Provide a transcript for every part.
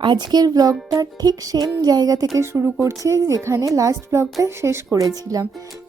আজকের ব্লগটা ঠিক সেম জায়গা থেকে শুরু করছি যেখানে লাস্ট ব্লগটা শেষ করেছিলাম।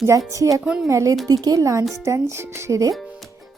যাচ্ছি এখন ম্যালের দিকে লাঞ্চ টাঞ্চ সেরে।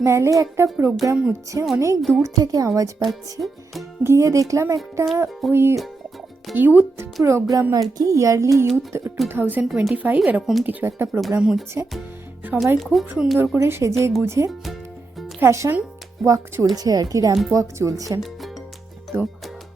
ম্যালে একটা প্রোগ্রাম হচ্ছে, অনেক দূর থেকে আওয়াজ পাচ্ছি। গিয়ে দেখলাম একটা ওই ইউথ প্রোগ্রাম আর কি yearly youth two thousand twenty five এরকম কিছু একটা প্রোগ্রাম হচ্ছে। সবাই খুব সুন্দর করে সেজে গুজে ফ্যাশন ওয়াক চলছে আর কি র্যাম্প ওয়াক চলছে। তো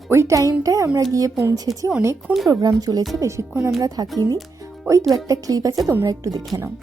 ওই টাইমটায় আমরা গিয়ে পৌঁছেছি অনেকক্ষণ প্রোগ্রাম চলেছে বেশিক্ষণ আমরা থাকিনি ওই দু একটা ক্লিপ আছে তোমরা একটু দেখে নাও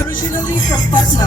Originally from Patna,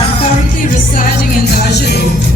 I'm currently residing in Darjeeling.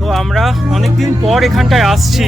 তো আমরা অনেকদিন পর এখানটায় আসছি।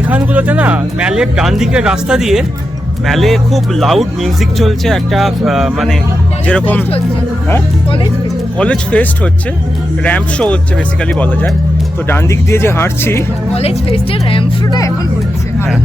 এখানগুলোতে না, ম্যালের ডান দিকের রাস্তা দিয়ে ম্যালে খুব লাউড মিউজিক চলছে, একটা মানে যেরকম হ্যাঁ? কলেজ ফেস্ট হচ্ছে র্যাম্প শো হচ্ছে বেসিক্যালি বলা যায়। তো ডান দিক দিয়ে যে হাঁটছি কলেজ ফেস্টের র্যাম্প শোটা এখন হচ্ছে। হ্যাঁ।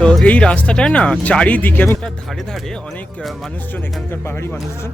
তো এই রাস্তাটায় না চারিদিকে আমি তার ধারে ধারে অনেক মানুষজন এখানকার পাহাড়ি মানুষজন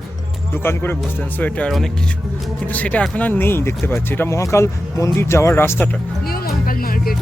দোকান করে বসতেন। সোয়েটার অনেক কিছু। কিন্তু সেটা এখন আর নেই দেখতে পাচ্ছি। এটা মহাকাল মন্দির যাওয়ার রাস্তাটা। মার্কেট।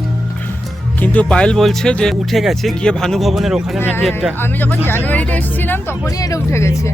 কিন্তু পায়েল বলছে যে উঠে গেছে গিয়ে ভানু ভবনের ওখানে নাকি একটা আমি যখন জানুয়ারিতে এসেছিলাম তখনই এটা উঠে গেছে।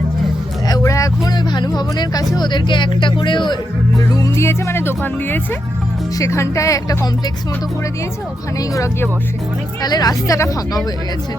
ওরা এখন ওই ভানু ভবনের কাছে ওদেরকে একটা করে রুম দিয়েছে মানে দোকান দিয়েছে। সেখানটায় একটা কমপ্লেক্স মতো করে দিয়েছে ওখানেই ওরা গিয়ে বসে। তাহলে রাস্তাটা ফাঁকা হয়ে গেছে।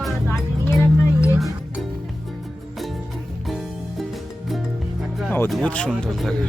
অদ্ভুত সুন্দর লাগে।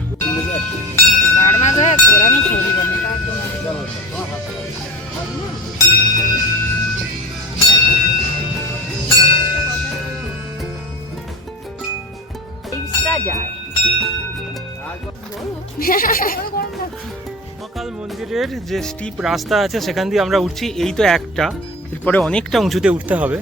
মহাকাল মন্দিরের যে স্টিপ রাস্তা আছে সেখান দিয়ে আমরা উঠছি। এই তো একটা। এরপরে অনেকটা উঁচুতে উঠতে হবে।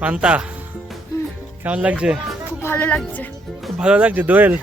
পান্তা কেমন লাগছে? খুব ভালো লাগছে। খুব ভালো লাগছে? দোয়েল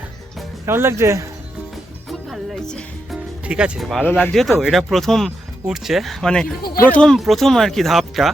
কেমন লাগছে? খুব ভালো লাগছে। ঠিক আছে ভালো লাগছে তো। এটা প্রথম উঠছে। মানে প্রথম প্রথম আর কি ধাপটা।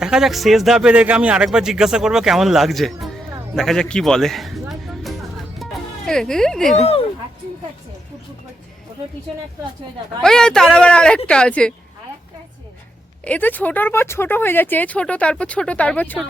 দেখা যাক শেষ ধাপে দেখে আমি আরেকবার জিজ্ঞাসা করব কেমন লাগছে। দেখা যাক কি বলে। ওই তার আবার আরেকটা আছে। এ তো ছোটর পর ছোট হয়ে যাচ্ছে ছোট তারপর ছোট তারপর ছোট।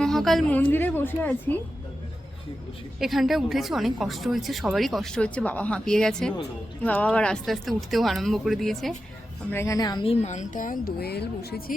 মহাকাল মন্দিরে বসে আছি। এখানটায় উঠেছি অনেক কষ্ট হচ্ছে সবারই কষ্ট হচ্ছে বাবা হাঁপিয়ে গেছে। বাবা আবার আস্তে আস্তে উঠতেও আরম্ভ করে দিয়েছে। আমরা এখানে আমি মান্তা দোয়েল বসেছি।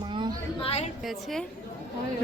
মা গেছে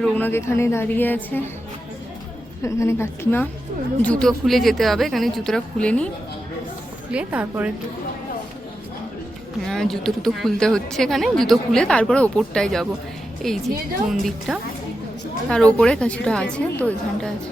রৌনক এখানে দাঁড়িয়ে আছে। এখানে কাকিমা জুতো খুলে যেতে হবে এখানে জুতোটা খুলে নিই খুলে তারপরে জুতো টুতো খুলতে হচ্ছে এখানে। জুতো খুলে তারপরে ওপরটায় যাব। এই যে মন্দিরটা তার ওপরে কিছুটা আছে তো এখানটা আছে।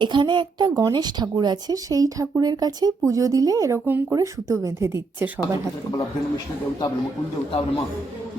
এখানে একটা গণেশ ঠাকুর আছে সেই ঠাকুরের কাছে পুজো দিলে এরকম করে সুতো বেঁধে দিচ্ছে সবার হাতে।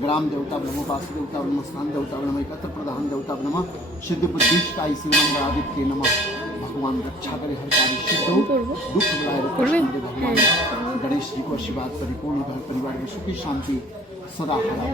গ্রাম দেবতা ब्रह्म सिद्ध बुद्धिष्टाई शिव नम आदित्य नम भगवान रक्षा करे हर कार्य सिद्ध हो दुख बुलाए रखे हमारे भगवान गणेश जी को आशीर्वाद परिपूर्ण घर परिवार में सुखी शांति सदा हरा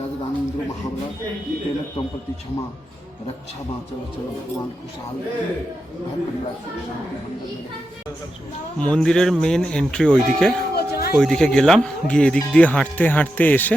राजधानी इंद्र महाबला तेन तम प्रति क्षमा रक्षा माँ चलो चलो भगवान खुशहाल रखे, घर परिवार सुख शांति हम মন্দিরের মেন এন্ট্রি ওইদিকে ওইদিকে গেলাম গিয়ে এদিক দিয়ে হাঁটতে হাঁটতে এসে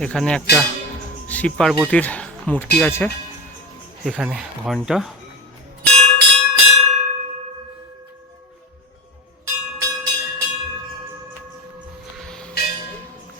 এখানে একটা শিব পার্বতীর মূর্তি আছে এখানে ঘণ্টা।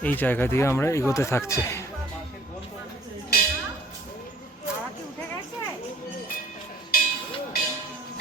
এই জায়গা দিয়ে আমরা এগোতে থাকছি।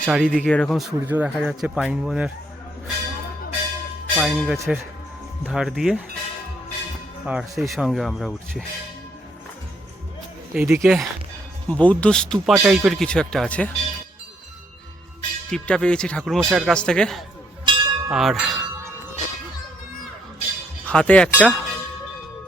চারিদিকে এরকম সূর্য দেখা যাচ্ছে, পাইন বনের পাইন গাছের ধার দিয়ে। আর সেই সঙ্গে আমরা উঠছি। এইদিকে বৌদ্ধ স্তূপা টাইপের কিছু একটা আছে। টিপটা পেয়েছি ঠাকুরমশাইয়ের কাছ থেকে। আর হাতে একটা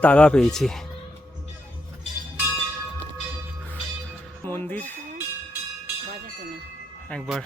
তাগা পেয়েছি। মন্দির। একবার।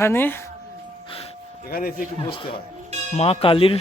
এখানে এখানে এসে একটু বসতে হয়। মা কালীর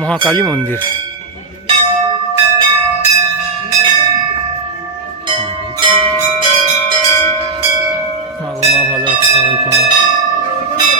মহাকালী মন্দির।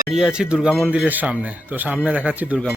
দাঁড়িয়ে আছি দুর্গা মন্দিরের সামনে। তো সামনে দেখাচ্ছি দুর্গা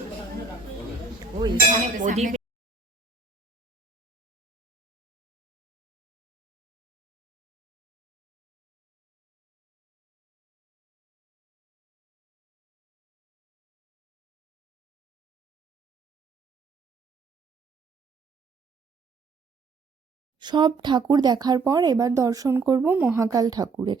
সব ঠাকুর দেখার পর এবার দর্শন করব মহাকাল ঠাকুরের।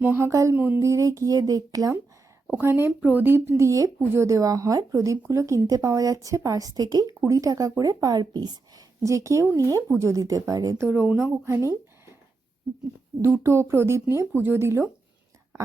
মহাকাল মন্দিরে গিয়ে দেখলাম ওখানে প্রদীপ দিয়ে পুজো দেওয়া হয়। প্রদীপগুলো কিনতে পাওয়া যাচ্ছে পাশ থেকেই কুড়ি টাকা করে পার পিস। যে কেউ নিয়ে পুজো দিতে পারে। তো রৌনক ওখানেই দুটো প্রদীপ নিয়ে পুজো দিল।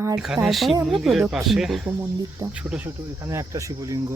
আর তারপরে আমরা প্রদক্ষিণ করব মন্দিরটা। ছোট ছোট এখানে একটা শিবলিঙ্গ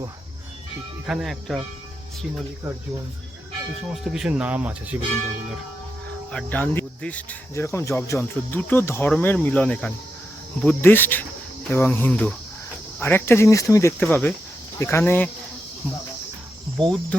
এখানে একটা শ্রীমল্লিকার্জুন এই সমস্ত কিছু নাম আছে শিবলিঙ্গগুলোর। আর ডান বুদ্ধিস্ট যেরকম জপযন্ত্র দুটো ধর্মের মিলন এখানে। বুদ্ধিস্ট এবং হিন্দু। আর একটা জিনিস তুমি দেখতে পাবে এখানে বৌদ্ধ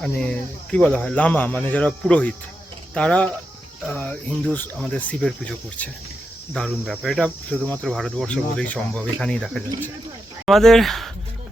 মানে কি বলা হয় লামা মানে যারা পুরোহিত তারা হিন্দু আমাদের শিবের পুজো করছে। দারুণ ব্যাপার। এটা শুধুমাত্র ভারতবর্ষ বলেই সম্ভব এখানেই দেখা যাচ্ছে। আমাদের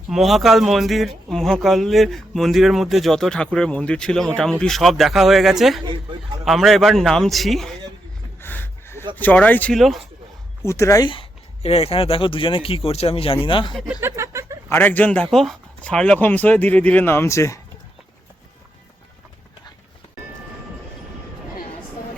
মহাকাল মন্দির, মহাকালের মন্দিরের মধ্যে যত ঠাকুরের মন্দির ছিল, মোটামুটি সব দেখা হয়ে গেছে। আমরা এবার নামছি। চড়াই ছিল, উতরাই। এরা এখানে দেখো দুজনে কি করছে আমি জানি না। আর একজন দেখো, শার্লক হোমস হয়ে ধীরে ধীরে নামছে।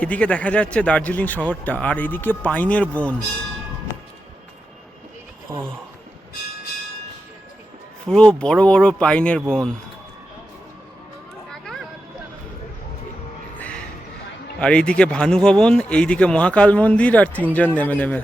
এদিকে দেখা যাচ্ছে দার্জিলিং শহরটা, আর এদিকে পাইনের বন। ও। পুরো বড় বড় পাইনের বন। আর এইদিকে ভানু ভবন এইদিকে মহাকাল মন্দির আর তিনজন নেমে নেমে।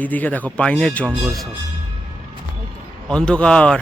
এইদিকে দেখো পাইনের জঙ্গল সব। অন্ধকার।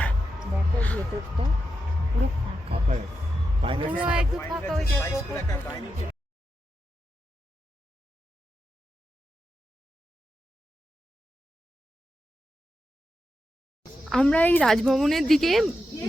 আমরা এই রাজভবনের দিকে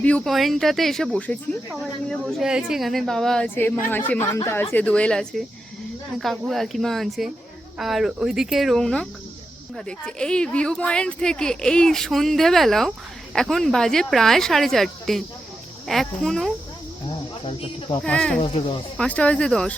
ভিউ পয়েন্টটাতে এসে বসেছি। সবাই মিলে বসে আছি। এখানে বাবা আছে, মা আছে, মামতা আছে, দোয়েল আছে, কাকু, কাকিমা আছে, আর ওইদিকে রৌনক। দেখছি, এই ভিউ পয়েন্ট থেকে এই সন্ধেবেলাও এখন বাজে প্রায় সাড়ে চারটে। এখনও হ্যাঁ পাঁচটা বাজতে দশ।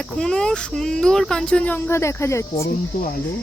এখনও সুন্দর কাঞ্চনজঙ্ঘা দেখা যাচ্ছে। আলো।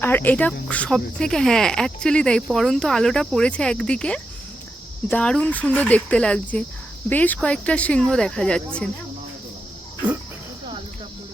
আর এটা সব থেকে হ্যাঁ অ্যাকচুয়ালি তাই পরন্ত আলোটা পড়েছে একদিকে। দারুণ সুন্দর দেখতে লাগছে। বেশ কয়েকটা সিংহ দেখা যাচ্ছে।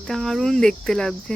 দারুণ দেখতে লাগছে।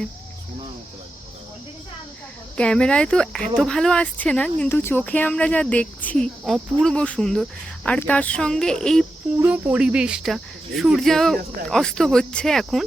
ক্যামেরায় তো এত ভালো আসছে না কিন্তু চোখে আমরা যা দেখছি অপূর্ব সুন্দর। আর তার সঙ্গে এই পুরো পরিবেশটা সূর্য অস্ত হচ্ছে এখন।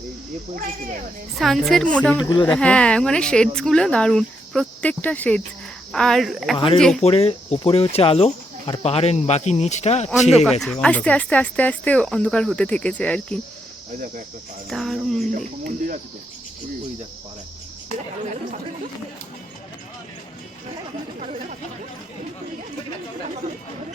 সানসেট মোটামুটি হ্যাঁ মানে শেডসগুলো দারুণ প্রত্যেকটা শেডস আর পাহাড়ের যে ওপরে ওপরে হচ্ছে আলো আর পাহাড়ের বাকি নিচটা ছেয়ে অন্ধকার। গেছে আস্তে আস্তে আস্তে আস্তে অন্ধকার হতে থেকেছে আর কি। দারুণ দেখতে।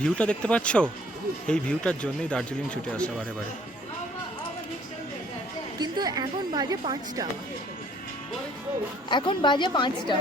ভিউটা দেখতে পাচ্ছ? এই ভিউটার জন্যই দার্জিলিং ছুটে আসা বারে বারে। কিন্তু এখন বাজে পাঁচটা। এখন বাজে পাঁচটা।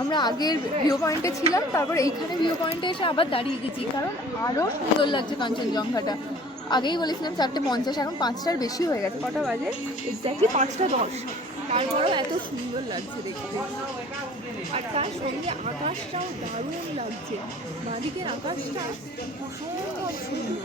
আমরা আগের ভিউ পয়েন্টে ছিলাম, তারপর এইখানে ভিউ পয়েন্টে এসে আবার দাঁড়িয়ে গেছি। কারণ আরও সুন্দর লাগছে কাঞ্চনজঙ্ঘাটা। আগেই বলেছিলাম চারটে পঞ্চাশ, এখন পাঁচটার বেশি হয়ে গেছে। কটা বাজে? এক্স্যাক্টলি পাঁচটা দশ। তারপরেও এত সুন্দর লাগছে দেখতে। আর তার সঙ্গে আকাশটাও দারুণ লাগছে। বাঁদিকের আকাশটা অসম্ভব সুন্দর।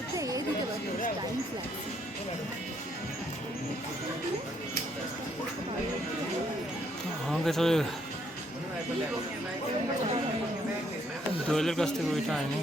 একটা এ দিতে পারি টাইম লাগছে আমাকে কাছ থেকে ওইটা আইনি।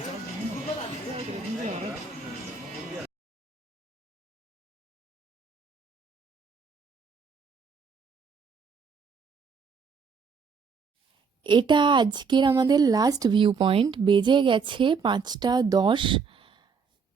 এটা আজকের আমাদের লাস্ট ভিউ পয়েন্ট বেজে গেছে পাঁচটা দশ।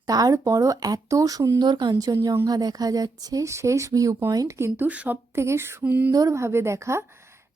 তারপরও এত সুন্দর কাঞ্চনজঙ্ঘা দেখা যাচ্ছে। শেষ ভিউ পয়েন্ট কিন্তু সব থেকে সুন্দরভাবে দেখা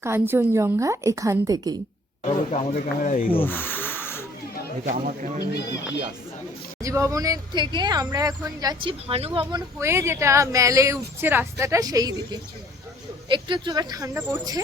কাঞ্চনজঙ্ঘা এখান থেকেই। আমাদের ক্যামেরা এইগুলো এটা আমার ক্যামেরা দিকে আসছে। রাজ ভবনের থেকে আমরা এখন যাচ্ছি ভানু ভবন হয়ে যেটা মেলে উঠছে রাস্তাটা সেই দিকে। একটু একটু ঠান্ডা পড়ছে।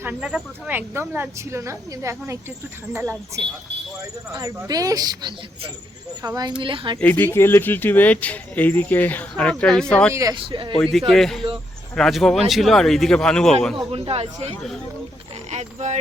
ঠান্ডাটা প্রথমে একদম লাগছিল না কিন্তু এখন একটু একটু ঠান্ডা লাগছে। আর বেশ ভালো লাগছে। সবাই মিলে হাঁটছি। এইদিকে লিটল টিবেট এইদিকে আরেকটা দামি রিসর্ট ওইদিকে রাজভবন ছিল আর এইদিকে ভানু ভবন ভবনটা আছে। একবার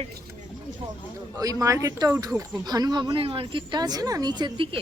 ওই মার্কেটটাও ঢুকবো। ভানু ভবনের মার্কেটটা আছে না নিচের দিকে?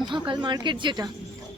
মহাকাল মার্কেট যেটা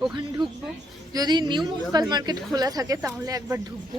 ওখানে ঢুকবো। যদি নিউ মহাকাল মার্কেট খোলা থাকে তাহলে একবার ঢুকবো।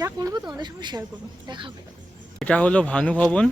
যা করব তোমাদের সঙ্গে শেয়ার করব। দেখাবো। এটা হলো ভানু ভবন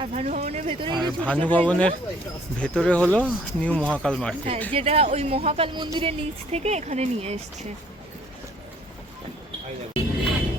আর ভানু ভবনের ভেতরে হলো নিউ মহাকাল মার্কেট। হ্যাঁ যেটা ওই মহাকাল মন্দিরের নিচ থেকে এখানে নিয়ে এসছে।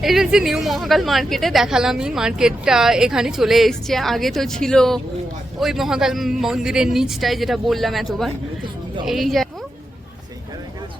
এটা হচ্ছে নিউ মহাকাল মার্কেটে দেখালামই মার্কেটটা এখানে চলে এসছে। আগে তো ছিল ওই মহাকাল মন্দিরের নিচটায় যেটা বললাম এতবার। এই দেখো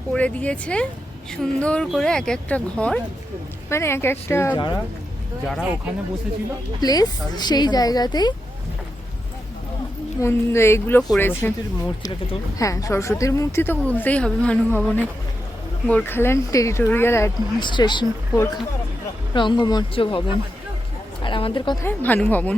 করে দিয়েছে সুন্দর করে এক একটা ঘর। মানে এক একটা যারা ওখানে বসেছিল? প্লেস সেই জায়গাতেই এগুলো করেছে। হ্যাঁ সরস্বতীর মূর্তি তো বলতেই হবে ভানু ভবনে। Gorkhaland territorial administration Gorkha Rangamancha Bhavan. আর আমাদের কথায় ভানু ভবন।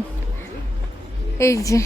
এই যে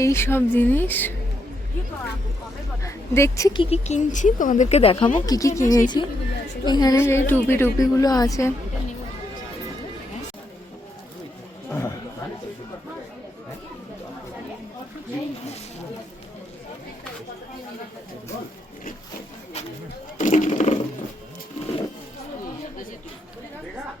এই সব জিনিস। দেখছি কি কি কিনছি তোমাদেরকে দেখাবো কি কি কিনেছি। এখানে এই টুপি টুপিগুলো আছে।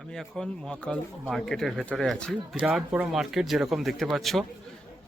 আমি এখন মহাকাল মার্কেটের ভেতরে আছি। বিরাট বড় মার্কেট যেরকম দেখতে পাচ্ছ,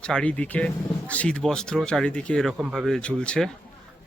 চারিদিকে শীত বস্ত্র চারিদিকে এরকম ভাবে ঝুলছে।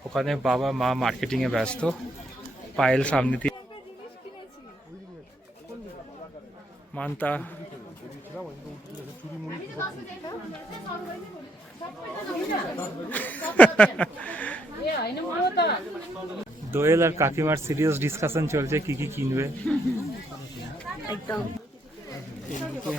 ওখানে বাবা, মা মার্কেটিং এ ব্যস্ত। পায়েল সামনে দিয়ে মান্তা। দোয়েল আর কাকিমার সিরিয়াস ডিসকাশন চলছে, কি কি কিনবে। এদিকে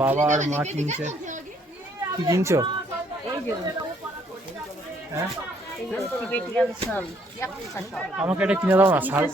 বাবা আর মা কিনছে। কি কিনছো? হ্যাঁ? আমাকে এটা কিনে দাও না শাল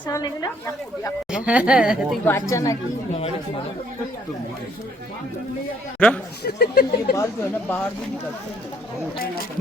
তুই বাচ্চা নাকি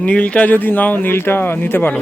নীলটা যদি নাও নীলটা নিতে পারো।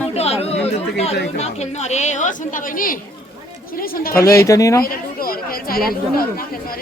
তাহলে এইটা নিয়ে নাও।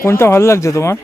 কোনটা ভালো লাগছে তোমার?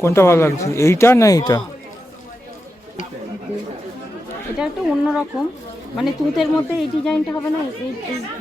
কোনটা ভালো লাগছে? এইটা না এইটা? এটা একটু অন্যরকম মানে তুতের মধ্যে এই ডিজাইনটা হবে না এই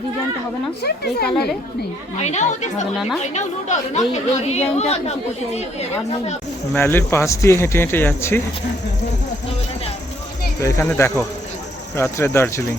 ডিজাইনটা হবে না। এই কালারে হবে না না। এই এই ডিজাইনটা ম্যালের পাশ দিয়ে হেঁটে হেঁটে যাচ্ছি। তো এখানে দেখো রাত্রে দার্জিলিং।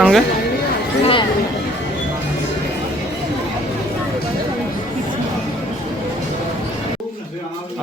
সঙ্গে?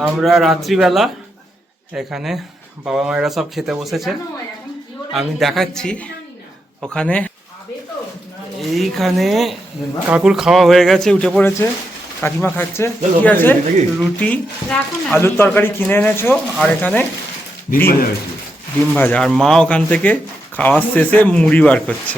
আমরা রাত্রিবেলা এখানে বাবা মায়েরা সব খেতে বসেছে। আমি দেখাচ্ছি। ওখানে এইখানে কাকুর খাওয়া হয়ে গেছে উঠে পড়েছে কাকিমা খাচ্ছে। কি আছে? রুটি আলুর তরকারি কিনে এনেছো আর এখানে ডিম ডিম ভাজা। আর মা ওখান থেকে খাওয়ার শেষে মুড়ি বার করছে।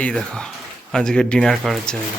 এই দেখো আজকে ডিনার করার জায়গা।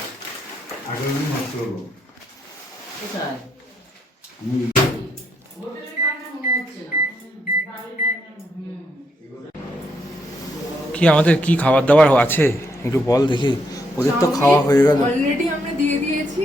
কি আমাদের কি খাবার দাবার আছে? একটু বল দেখি। ওদের তো খাওয়া হয়ে গেল। অলরেডি আমরা দিয়ে দিয়েছি।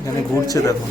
এখানে ঘুরছে দেখো।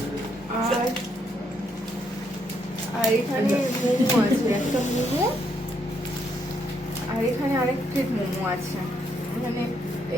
আর এখানে মোমো আছে একটা মোমো। আর এখানে আরেক প্লেট মোমো আছে। এখানে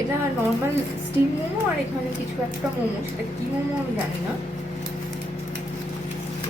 এটা নর্মাল স্টিম মোমো আর এখানে কিছু একটা মোমো। সেটা কি মোমো আমি জানি না।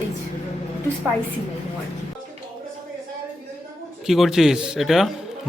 এই একটু স্পাইসি মোমো আর কি। কি করছিস? এটা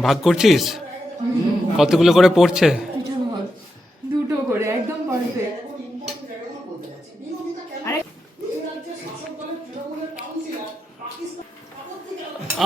ভাগ করছিস? কতগুলো করে পড়ছে? দুটো করে একদম পারফেক্ট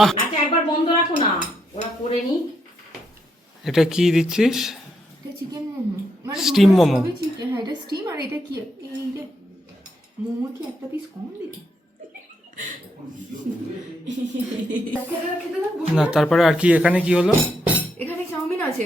আচ্ছা একবার বন্ধ রাখো না। করে নি। এটা কি দিচ্ছিস? এটা চিকেন মোমো। মানে দুটো মোমো। chicken, হ্যাঁ এটা স্টিম আর এটা কি? এই রে মোমো কি একটা পিস কম দিলি না তারপরে আর কি এখানে কি হলো? এখানে চাউমিন আছে।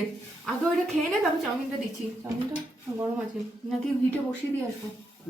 আগে ওইটা খেয়ে নে তারপর চাউমিনটা দিচ্ছি। চাউমিনটা গরম আছে। নাকি হিটে বসিয়ে দিয়ে আসব?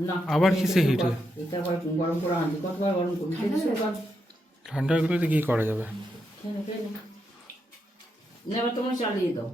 না। আবার কিসে হিটে? এটা আবার গরম করে আনছি। কতবার গরম করবি? ঠান্ডাগুলোতে কি করা যাবে? খেয়ে খেয়ে নে। না, এবার তোমরা চালিয়ে দাও।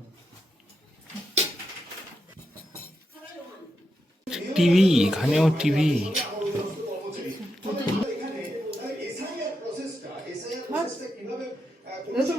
টিভি এখানেও টিভি।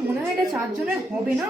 মনে হয় এটা চারজনের হবে না?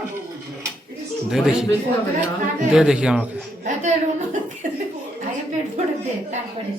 দে দেখি। দে দেখি আমাকে। আগে পেট ভরে দে তারপরে।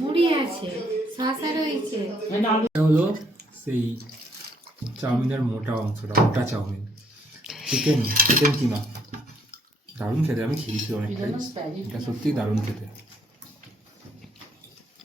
মুড়ি আছে শশা রয়েছে। হলো সেই চাউমিনের মোটা অংশটা মোটা চাউমিন। চিকেন চিকেন কিমা। দারুণ খেতে আমি খেয়েছি অনেকটাই। এটা সত্যি দারুণ খেতে।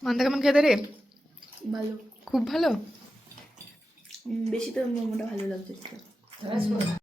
মানটা কেমন খেতে রে? ভালো। খুব ভালো? বেশি তো মোমোটা ভালো লাগছে।